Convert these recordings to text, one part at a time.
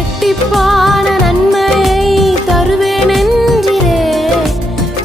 இரட்டிப்பான நன்மையை தருவேன் என்றிரே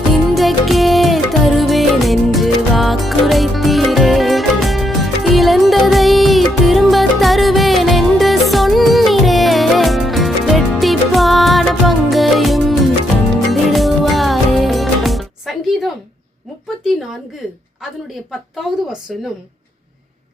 இன்றைக்கே தருவேன் என்று வாக்குரைத்தீரே. இழந்ததை திரும்ப தருவேன் என்று சொன்னிரே. இரட்டிப்பான பங்கையும் தந்திடுவாரே. சங்கீதம் முப்பத்தி நான்கு அதனுடைய பத்தாவது வசனம்.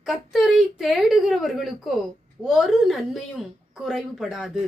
கத்தரை தேடுகிறவர்களுக்கோ ஒரு நன்மையும் குறைவுபடாது.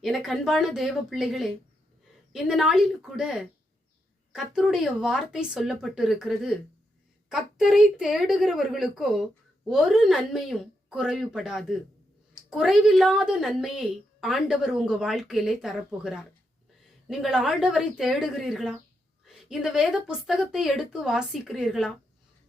எனக்கு அன்பான தேவ பிள்ளைகளே இந்த நாளில் கூட கத்தருடைய வார்த்தை சொல்லப்பட்டிருக்கிறது. கத்தரை தேடுகிறவர்களுக்கோ ஒரு நன்மையும் குறைவுபடாது. குறைவில்லாத நன்மையை ஆண்டவர் உங்க வாழ்க்கையிலே தரப்போகிறார். நீங்கள் ஆண்டவரை தேடுகிறீர்களா? இந்த வேத புஸ்தகத்தை எடுத்து வாசிக்கிறீர்களா?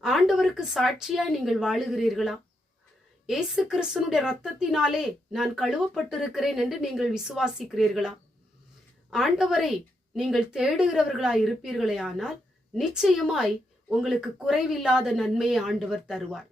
ஆண்டவருக்கு சாட்சியாய் நீங்கள் வாழுகிறீர்களா? இயேசு கிறிஸ்துனுடைய ரத்தத்தினாலே நான் கழுவப்பட்டிருக்கிறேன் என்று நீங்கள் விசுவாசிக்கிறீர்களா? ஆண்டவரை நீங்கள் தேடுகிறவர்களாய் இருப்பீர்களே ஆனால் நிச்சயமாய் உங்களுக்கு குறைவில்லாத நன்மையை ஆண்டவர் தருவார்.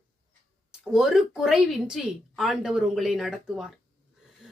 ஒரு குறைவின்றி ஆண்டவர் உங்களை நடத்துவார்.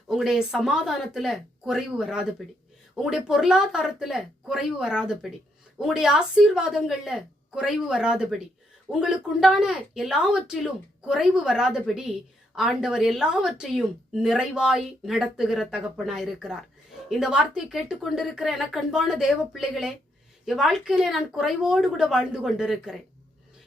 உங்களுடைய சமாதானத்துல குறைவு வராதபடி உங்களுடைய பொருளாதாரத்துல குறைவு வராதபடி உங்களுடைய ஆசீர்வாதங்கள்ல குறைவு வராதபடி உங்களுக்குண்டான எல்லாவற்றிலும் குறைவு வராதபடி ஆண்டவர் எல்லாவற்றையும் நிறைவாய் நடத்துகிற தகப்பனாய் இருக்கிறார் இந்த வார்த்தையை கேட்டுக்கொண்டிருக்கிற எனக்கு அன்பான தேவ பிள்ளைகளே என் வாழ்க்கையிலே நான் குறைவோடு கூட வாழ்ந்து கொண்டிருக்கிறேன்.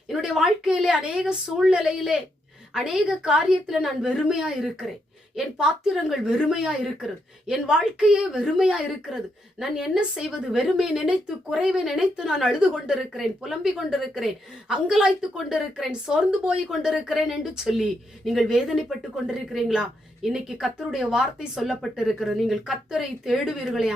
என்னுடைய வாழ்க்கையிலே அநேக சூழ்நிலையிலே அநேக காரியத்தில் நான் வெறுமையா இருக்கிறேன் என் பாத்திரங்கள் வெறுமையா இருக்கிறது. என் வாழ்க்கையே வெறுமையா இருக்கிறது. நான் என்ன செய்வது? வெறுமை நினைத்து குறைவை நினைத்து நான் அழுது கொண்டிருக்கிறேன் புலம்பிக் கொண்டிருக்கிறேன் அங்கலாய்த்து கொண்டிருக்கிறேன் சோர்ந்து போய் கொண்டிருக்கிறேன் என்று சொல்லி நீங்கள் வேதனைப்பட்டு கொண்டிருக்கிறீங்களா? இன்னைக்கு கத்தருடைய வார்த்தை சொல்லப்பட்டிருக்கிறது. நீங்கள் கத்தரை தேடுவீர்களே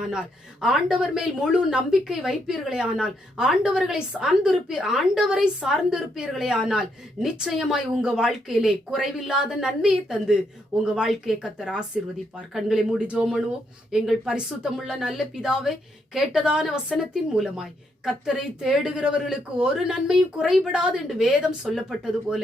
ஆனால் ஆண்டவர் மேல் முழு நம்பிக்கை வைப்பீர்களே ஆனால் ஆண்டவர்களை சார்ந்திருப்பீ ஆண்டவரை சார்ந்திருப்பீர்களே ஆனால் நிச்சயமாய் உங்க வாழ்க்கையிலே குறைவில்லாத நன்மையை தந்து உங்க வாழ்க்கையை கத்தர் ஆசிர்வதிப்பார். கண்களை மூடி ஜோமனுவோம் எங்கள் பரிசுத்தமுள்ள நல்ல பிதாவே கேட்டதான வசனத்தின் மூலமாய் கத்தரை தேடுகிறவர்களுக்கு ஒரு நன்மையும் குறைபடாது என்று வேதம் சொல்லப்பட்டது போல.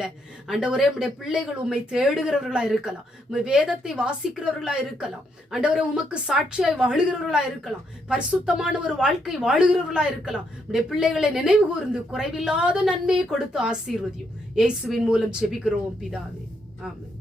அண்டவரே உடைய பிள்ளைகள் உண்மை தேடுகிறவர்களா இருக்கலாம். உண்மை வேதத்தை வாசிக்கிறவர்களா இருக்கலாம். அண்டவரே உமக்கு சாட்சியாய் வாழுகிறவர்களா இருக்கலாம். பரிசுத்தமான ஒரு வாழ்க்கை வாழுகிறவர்களா இருக்கலாம். உடைய பிள்ளைகளை நினைவு கூர்ந்து குறைவில்லாத நன்மையை கொடுத்து ஆசீர்வதியும். இயேசுவின் மூலம் செபிக்கிறோம் பிதாவே. ஆமென்.